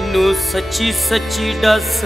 ਮੈਨੂੰ ਸੱਚੀ ਸੱਚੀ ਦੱਸ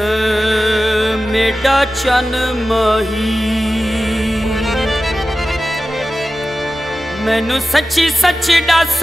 ਮੇਡਾ ਚੰਨ ਮਾਹੀ। ਮੈਨੂੰ ਸੱਚੀ ਸੱਚੀ ਦੱਸ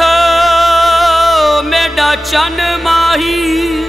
ਮੇਡਾ ਚੰਨ ਮਾਹੀ।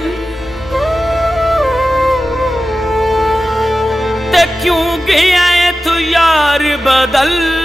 ਤੇ ਕਿਉਂ ਗਿਆ ਏ ਤੂੰ ਯਾਰ ਬਦਲ?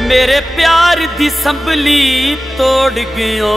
ਮੇਰੇ ਪਿਆਰ ਦੀ ਸੰਭਲੀ ਤੋੜ ਗਿਓ।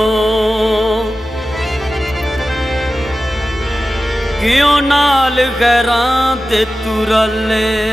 ਕਿਉਂ ਨਾਲ ਗੈਰਾਂ ਤੇ ਤੁਰਲੇ।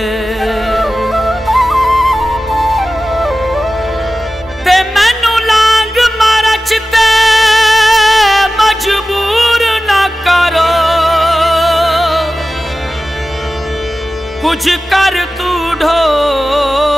ਤੇ ਮੈਨੂੰ ਲਾਂਗ ਮਾਰਾ ਚਿੱਤੇ, ਮਜਬੂਰ ਨਾ ਕਰੋ। ਕੁਝ ਕਰ ਤੂੰ ਢੋਲ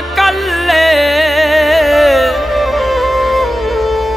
ਅਕਲੇ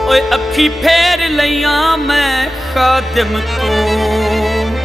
ਓਏ ਅੱਖੀ ਫੇਰ ਲਈਆਂ ਮੈਂ ਖਾਦਮ ਤੂੰ।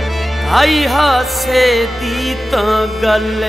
ਆਈ ਹਾਸੇ ਦੀ ਤਾਂ ਗੱਲ।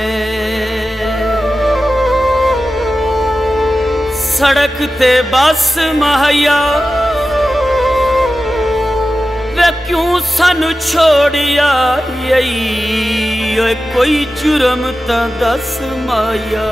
ਸੜਕ ਤੇ ਬੱਸ ਮਹਈਆ। ਵੇ ਕਿਉਂ ਸਾਨੂੰ ਛੋੜਿਆ ਈ ਓਏ ਕੋਈ ਜੁਰਮ ਤਾਂ ਦੱਸ ਮਾਇਆ।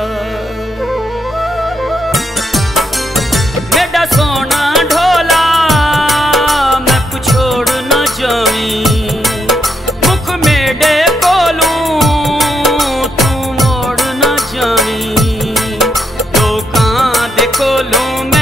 Colombia.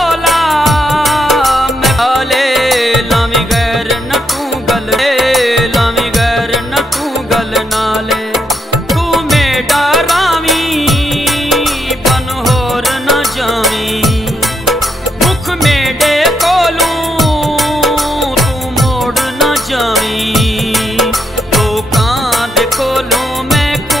खोलूं मैं को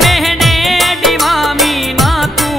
महने डिमामी ना तू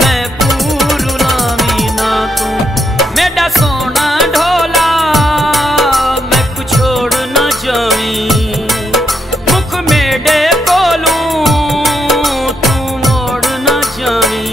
मैं पूरू लामी ना तू मेरा सोना ढोला मैं कुछ छोड़ ना जावी मुख मेरे कोलू तू मोड़ ना जावी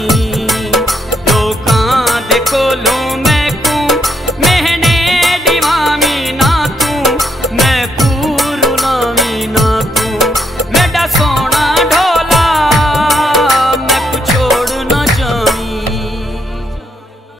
लोकां दे कोलू